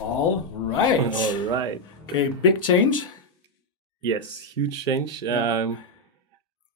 All right. All right. Okay, big change. Yes, huge change. Um,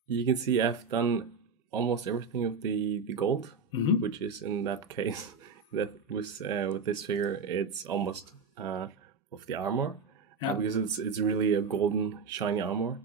you can see I've done almost everything of the the gold, Mhm. which is in that case that with uh, with this figure it's almost uh, of the armor Yeah. uh, because it's it's really a golden shiny armor.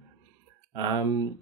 Um,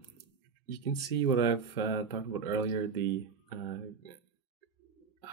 you can see what I've uh, talked about earlier the uh,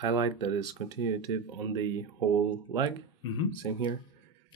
highlight that is continuative on the whole leg. Mhm. Same here.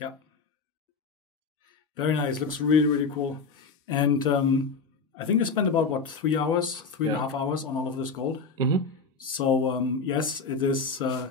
Yeah. Very nice. Looks really, really cool. And um, I think I spent about what three hours, three and a half hours on all of this gold. Mm-hmm. So um, yes, it is. Uh,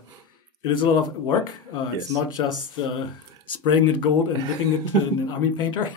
it is a lot of work. Uh, It's not just uh, spraying it gold and dipping it in an army painter,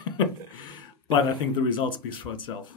but I think the result speaks for itself.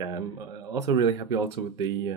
Yeah, I'm uh, also really happy also with the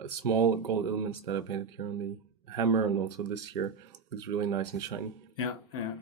uh, small gold elements that I painted here on the hammer and also this here looks really nice and shiny. Yeah, yeah.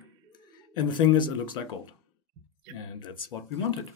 And the thing is, it looks like gold, and that's what we wanted.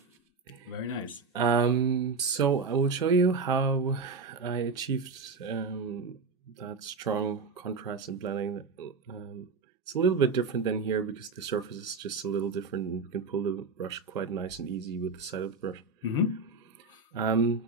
Very nice. Um, so I will show you how I achieved um, that strong contrast and blending. Um, it's a little bit different than here because the surface is just a little different and you can pull the brush quite nice and easy with the side of the brush. Mm-hmm. Um,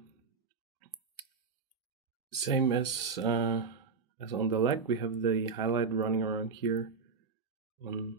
same as uh, as on the leg, we have the highlight running around here on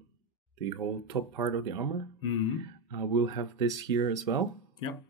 the whole top part of the armor. Mm-hmm. Uh, we'll have this here as well, Yep.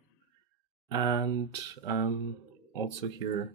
and um, also here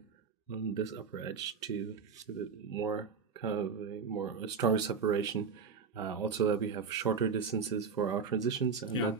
on this upper edge to give it more kind of a more a stronger separation. Uh, also that we have shorter distances for our transitions, and Yeah. that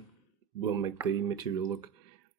will make the material look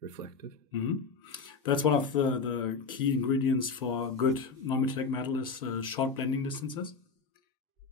reflective. hmm That's one of the, the key ingredients for good non-metallic metal is uh, short blending distances.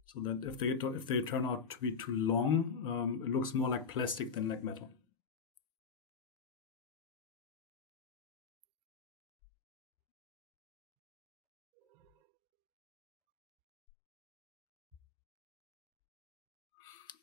So that if they to, if they turn out to be too long, um, it looks more like plastic than like metal.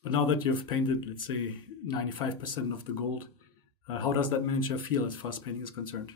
But now that you've painted, let's say, 95% of the gold, uh, how does that miniature feel as far as painting is concerned?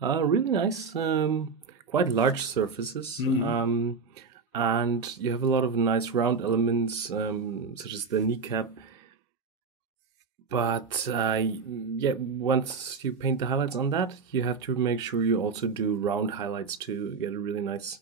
Uh, really nice, um, quite large surfaces, Mhm. um, and you have a lot of nice round elements, um, such as the kneecap. But uh, yeah, once you paint the highlights on that, you have to make sure you also do round highlights to get a really nice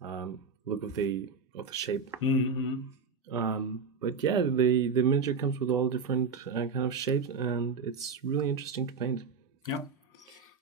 um, look of the of the shape. Mm-hmm. Um, but yeah, the the miniature comes with all different uh, kind of shapes, and it's really interesting to paint. Yeah.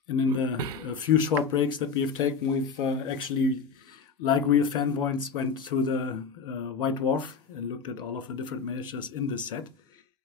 And in the few short breaks that we have taken, we've uh, actually, like real fanboys, went to the uh, White Dwarf and looked at all of the different miniatures in this set.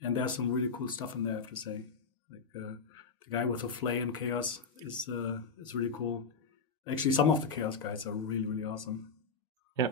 And there's some really cool stuff in there, I have to say. Like uh, the guy with the flay and chaos is is really cool. Actually, some of the chaos guys are really really awesome. Yeah.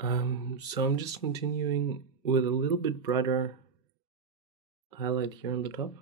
Um, so I'm just continuing with a little bit brighter highlight here on the top.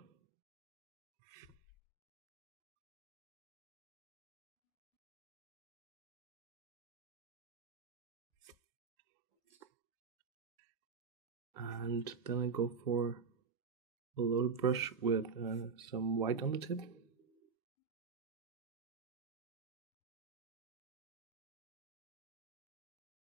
And then I go for a loaded brush with uh, some white on the tip.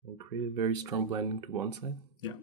and create a very strong blending to one side. Yeah.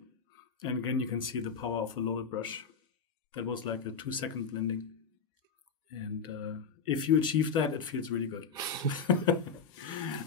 And again, you can see the power of a loaded brush. That was like a two second blending. And uh, if you achieve that, it feels really good.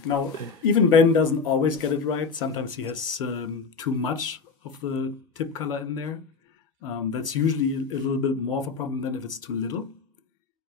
now, even Ben doesn't always get it right. Sometimes he has um, too much of the tip color in there. Um, that's usually a little bit more of a problem than if it's too little.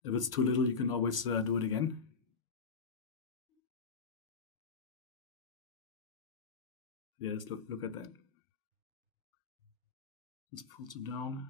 If it's too little, you can always uh, do it again. Yeah, just look, look at that. Just pulls it down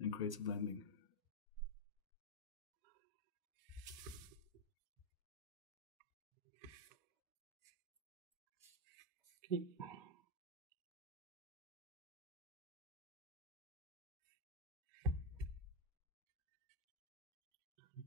and creates a blending. Okay.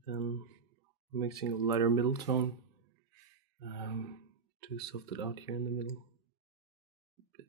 Then mixing a lighter middle tone um, to soft it out here in the middle. bit.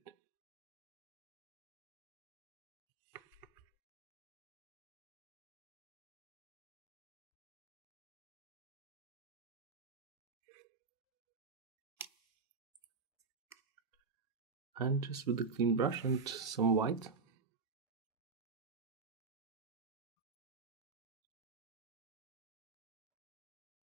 And just with a clean brush and some white.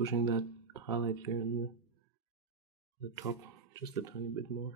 Pushing that highlight here in the, the top just a tiny bit more.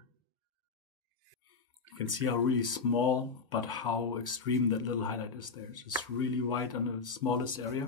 You can see how really small, but how extreme that little highlight is there. It's just really white on the smallest area.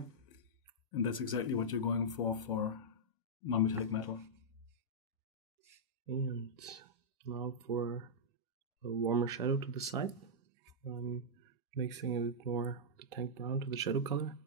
And that's exactly what you're going for for non-metallic metal. And now for a warmer shadow to the side. I'm mixing a bit more the tank brown to the shadow color.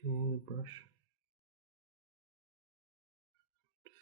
Cleaning the brush.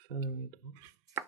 Feathering it off.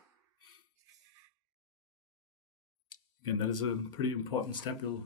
Again, that is a pretty important step. You'll,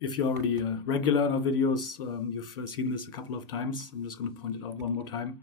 if you're already a regular in our videos, um, you've uh, seen this a couple of times. I'm just going to point it out one more time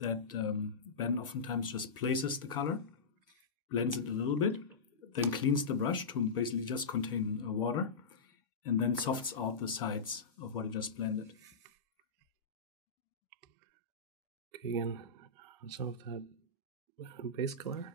that um, Ben oftentimes just places the color, blends it a little bit, then cleans the brush to basically just contain uh, water, and then softs out the sides of what he just blended. Okay, again, uh, some of that uh, base color.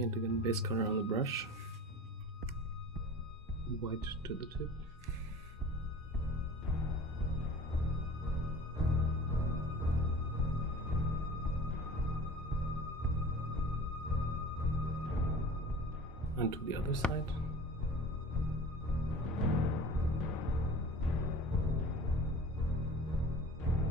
And again, base color on the brush. White to the tip.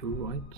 Pure white.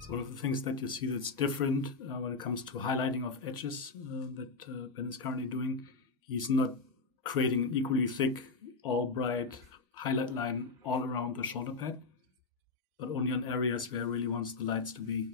So one of the things that you see that's different uh, when it comes to highlighting of edges uh, that uh, Ben is currently doing, he's not creating an equally thick, all bright highlight line all around the shoulder pad, but only on areas where he really wants the lights to be.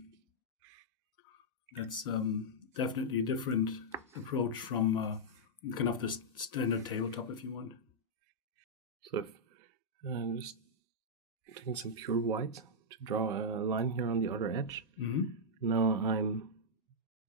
That's um, definitely a different approach from uh, kind of the standard tabletop, if you want. So if uh, just taking some pure white to draw a line here on the other edge. Mm-hmm. Now I'm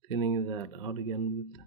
thinning that out again with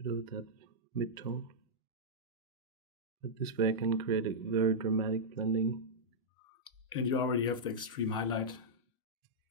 a bit of that mid-tone. But this way I can create a very dramatic blending. And you already have the extreme highlight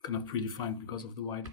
kind of predefined because of the white.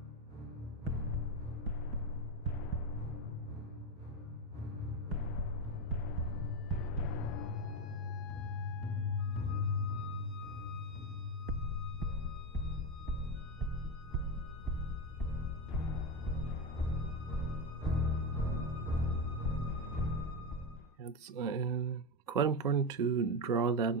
Important to draw that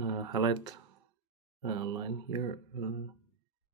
uh, highlight uh, line here uh,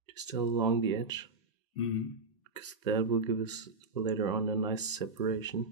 just along the edge Mm-hmm. because that will give us later on a nice separation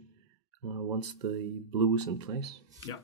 uh, once the blue is in place. Yeah.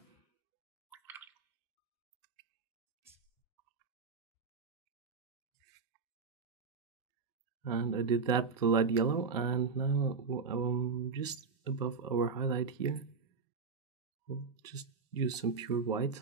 And I did that with the light yellow, and now I'm just above our highlight here. We'll just use some pure white.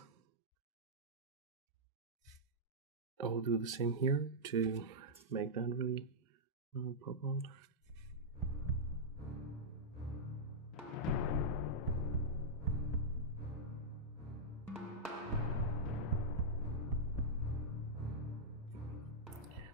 I will do the same here to make that really uh, pop out.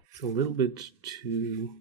It's a little bit too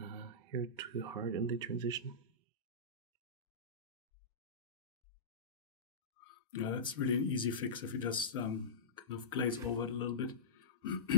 uh, here too hard in the transition. Yeah, that's really an easy fix if you just um, kind of glaze over it a little bit.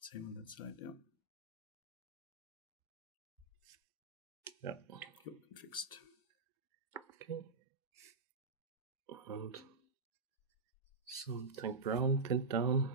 Same on that side, yeah. Yeah. Yep, fixed. Okay. And some tank brown pinned down.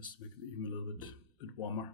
Just to make it even a little bit bit warmer.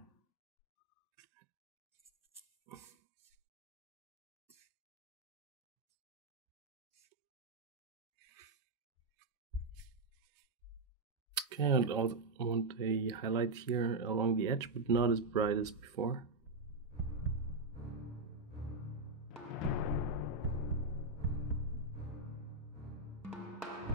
Okay, and I want a highlight here along the edge, but not as bright as before.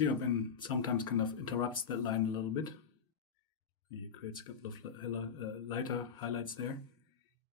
Ben sometimes kind of interrupts that line a little bit. He creates a couple of uh, lighter highlights there.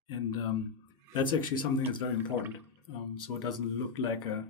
And um, that's actually something that's very important. Um, so it doesn't look like a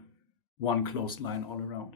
one closed line all around.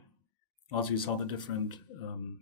Also, you saw the different um,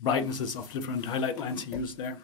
brightnesses of different highlight lines he used there.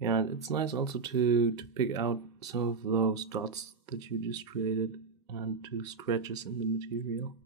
Yeah, it's nice also to to pick out some of those dots that you just created and to scratches in the material.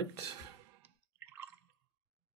Right.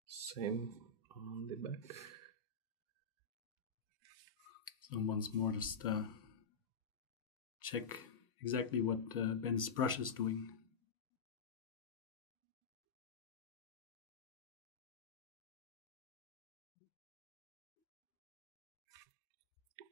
Same on the back. So once more, just uh, check exactly what uh, Ben's brush is doing.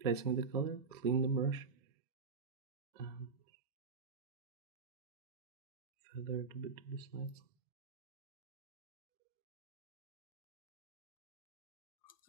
Placing the color, clean the brush, and feather it a bit to the sides.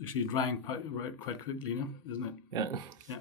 Actually drying quite, right, quite quickly, no? isn't it? Yeah. Yeah.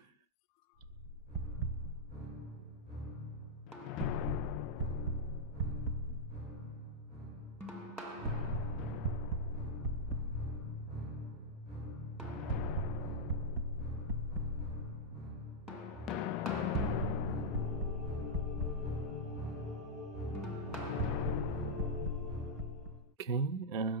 Okay, uh,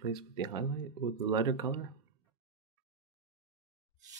glaze with the highlight with the lighter color,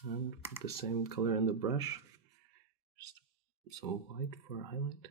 and put the same color in the brush. Just some white for a highlight.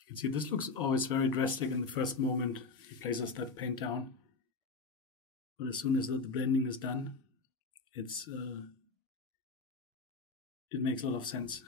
You can see this looks always very drastic in the first moment he places that paint down. But as soon as the blending is done, it's uh, it makes a lot of sense.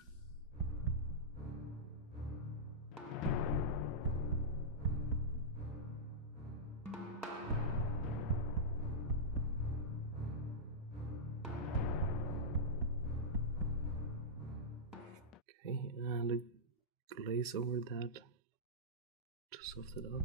Glaze over that to soften it up.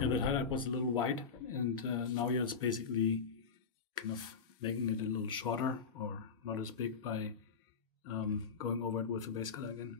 Yeah, that highlight was a little wide, and uh, now you're just basically kind of making it a little shorter or not as big by um, going over it with the base color again.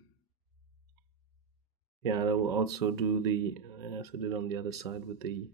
Yeah, and I will also do the uh, as I did on the other side with the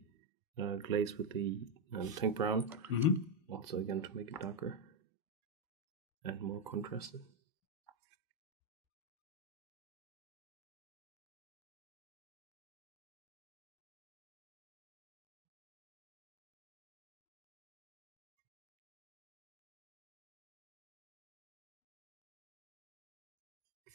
uh, glaze with the um, tank brown. Mm-hmm. Also again to make it darker and more contrasted.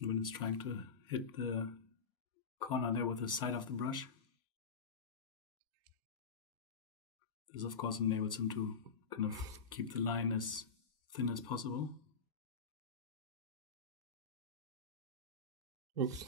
When it's trying to hit the corner there with the side of the brush. This, of course, enables him to kind of keep the line as thin as possible. Oops.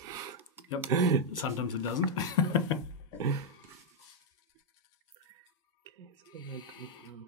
Yep, sometimes it doesn't. Okay, so like, um,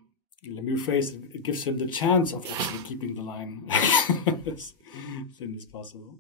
Let me rephrase it. It gives him the chance of actually keeping the line as thin as possible.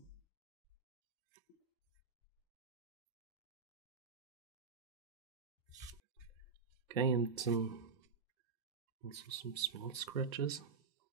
Okay, and some also some small scratches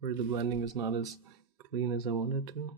where the blending is not as clean as I wanted to.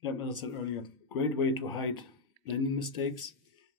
Yeah, as I said earlier, great way to hide blending mistakes.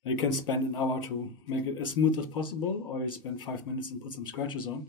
You can spend an hour to make it as smooth as possible, or you spend five minutes and put some scratches on.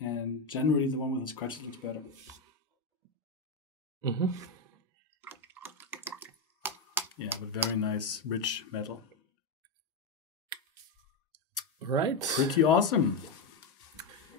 And generally, the one with the scratches looks better. Mm-hmm. Yeah, but very nice, rich metal. Right. Pretty awesome.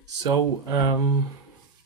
So, um,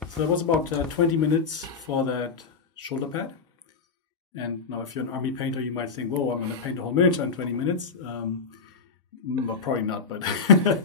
So that was about uh, 20 minutes for that shoulder pad. And now, if you're an army painter, you might think, "Whoa, I'm going to paint a whole miniature in 20 minutes." Um, well, probably not, but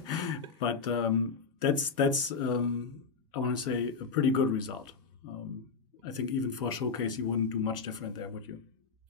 but um, that's that's um, I want to say a pretty good result. Um, I think even for a showcase, you wouldn't do much different there, would you?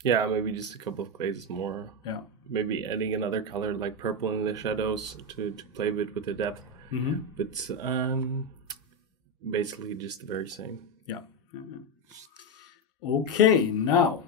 Yeah, maybe just a couple of glazes more. Yeah. Maybe adding another color like purple in the shadows to, to play a bit with the depth. Mm-hmm. But um, basically just the very same. Yeah. yeah, yeah. Okay, now,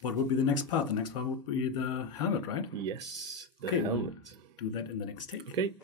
what would be the next part? The next part would be the helmet, right? Yes, the Okay. helmet. Do that in the next take. Okay.